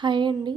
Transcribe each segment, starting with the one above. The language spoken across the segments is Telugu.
హాయ్ అండి.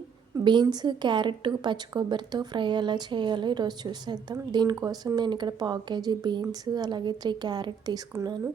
బీన్స్ క్యారెట్ పచ్చి కొబ్బరితో ఫ్రై ఎలా చేయాలో ఈరోజు చూసేద్దాం. దీనికోసం నేను ఇక్కడ పావు కేజీ బీన్స్ అలాగే త్రీ క్యారెట్ తీసుకున్నాను.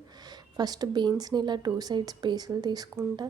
ఫస్ట్ బీన్స్ని ఇలా టూ సైడ్స్ పీసులు తీసుకుంటా.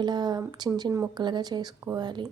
ఇలా చిన్న చిన్న ముక్కలుగా చేసుకోవాలి.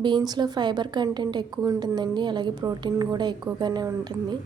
బీన్స్లో ఫైబర్ కంటెంట్ ఎక్కువ ఉంటుందండి. అలాగే ప్రోటీన్ కూడా ఎక్కువగానే ఉంటుంది.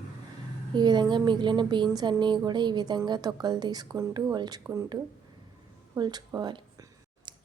ఈ విధంగా మిగిలిన బీన్స్ అన్నీ కూడా ఈ విధంగా తొక్కలు తీసుకుంటూ ఒలుచుకుంటూ పోల్చుకోవాలి.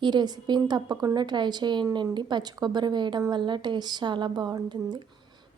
ఈ రెసిపీని తప్పకుండా ట్రై చేయండి పచ్చి కొబ్బరి వేయడం వల్ల టేస్ట్ చాలా బాగుంటుంది.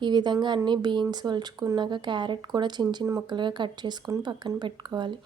ఈ విధంగా అన్ని బీన్స్ ఒలుచుకున్నాక క్యారెట్ కూడా చిన్న చిన్న ముక్కలుగా కట్ చేసుకుని పక్కన పెట్టుకోవాలి.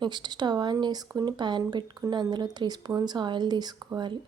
నెక్స్ట్ స్టవ్ ఆన్ చేసుకుని ప్యాన్ పెట్టుకుని అందులో త్రీ స్పూన్స్ ఆయిల్ తీసుకోవాలి.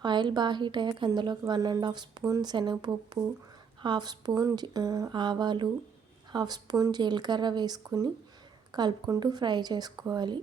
ఆయిల్ బాగా హీట్ అయ్యాక అందులో వన్ అండ్ హాఫ్ స్పూన్ శనగపప్పు హాఫ్ స్పూన్ ఆవాలు హాఫ్ స్పూన్ జీలకర్ర వేసుకుని కలుపుకుంటూ ఫ్రై చేసుకోవాలి.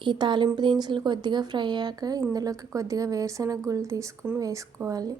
ఈ తాలింపు దినుసులు కొద్దిగా ఫ్రై అయ్యాక ఇందులోకి కొద్దిగా వేరుశనగ గుళ్ళు తీసుకుని వేసుకోవాలి.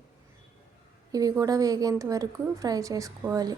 ఇవి కూడా వేగేంత వరకు ఫ్రై చేసుకోవాలి.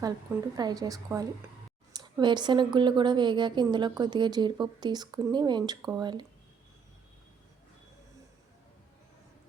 కలుపుకుంటూ ఫ్రై చేసుకోవాలి. వేరుశనగ గుళ్ళు కూడా వేగాక ఇందులో కొద్దిగా జీడిపప్పు తీసుకుని వేయించుకోవాలి.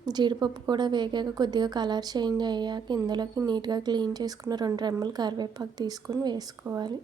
జీడిపప్పు కూడా వేగాక కొద్దిగా కలర్ చేంజ్ అయ్యాక ఇందులోకి నీట్గా క్లీన్ చేసుకున్న రెండు రెమ్మలు కరివేపాకు తీసుకుని వేసుకోవాలి.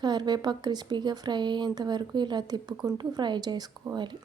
కరివేపాకు క్రిస్పీగా ఫ్రై అయ్యేంత వరకు ఇలా తిప్పుకుంటూ ఫ్రై చేసుకోవాలి.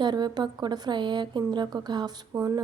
కరివేపాకు కూడా ఫ్రై అయ్యాక ఇందులోకి ఒక హాఫ్ స్పూన్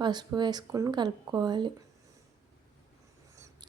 పసుపు వేసుకుని కలుపుకోవాలి.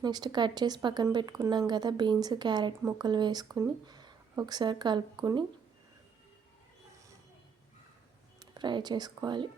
నెక్స్ట్ కట్ చేసి పక్కన పెట్టుకున్నాం కదా బీన్స్ క్యారెట్ ముక్కలు వేసుకుని ఒకసారి కలుపుకొని ఫ్రై చేసుకోవాలి.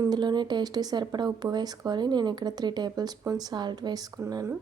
ఇందులోనే టేస్ట్ సరిపడా ఉప్పు వేసుకోవాలి. నేను ఇక్కడ త్రీ టేబుల్ స్పూన్స్ సాల్ట్ వేసుకున్నాను.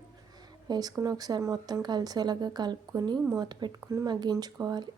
వేసుకుని ఒకసారి మొత్తం కలిసేలాగా కలుపుకొని మూత పెట్టుకుని మగ్గించుకోవాలి.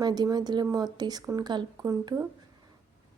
మధ్య మధ్యలో మూత తీసుకుని కలుపుకుంటూ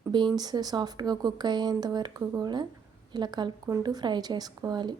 బీన్స్ సాఫ్ట్గా కుక్ అయ్యేంత వరకు కూడా ఇలా కలుపుకుంటూ ఫ్రై చేసుకోవాలి.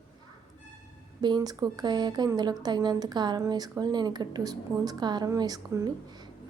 బీన్స్ కుక్ అయ్యాక ఇందులోకి తగినంత కారం వేసుకోవాలి. నేను ఇక్కడ టూ స్పూన్స్ కారం వేసుకుని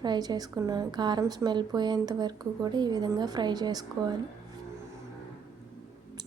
ఫ్రై చేసుకున్నాను. కారం స్మెల్ పోయేంత వరకు కూడా ఈ విధంగా ఫ్రై చేసుకోవాలి.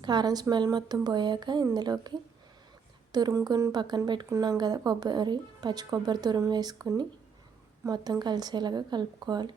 కారం స్మెల్ మొత్తం పోయాక ఇందులోకి తురుముకుని పక్కన పెట్టుకున్నాం కదా కొబ్బరి పచ్చి కొబ్బరి తురుము వేసుకుని మొత్తం కలిసేలాగా కలుపుకోవాలి.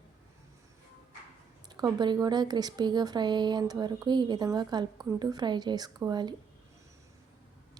కొబ్బరి కూడా క్రిస్పీగా ఫ్రై అయ్యేంత వరకు ఈ విధంగా కలుపుకుంటూ ఫ్రై చేసుకోవాలి.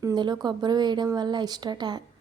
ఇందులో కొబ్బరి వేయడం వల్ల ఎక్స్ట్రా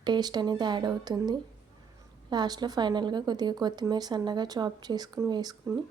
టేస్ట్ అనేది యాడ్ అవుతుంది. లాస్ట్లో ఫైనల్గా కొద్దిగా కొత్తిమీర సన్నగా చాప్ చేసుకుని వేసుకుని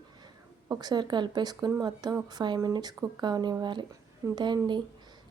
ఒకసారి కలిపేసుకుని మొత్తం ఒక ఫైవ్ మినిట్స్ కుక్ అవనివ్వాలి. అంతే అండి.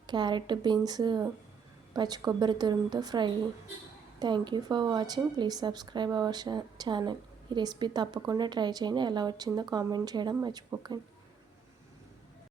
క్యారెట్ బీన్స్ పచ్చి కొబ్బరి తురుముతో fry. Thank you for watching. Please subscribe our channel. ఈ రెసిపీ తప్పకుండా ట్రై చేయండి. ఎలా వచ్చిందో కామెంట్ చేయడం మర్చిపోకండి.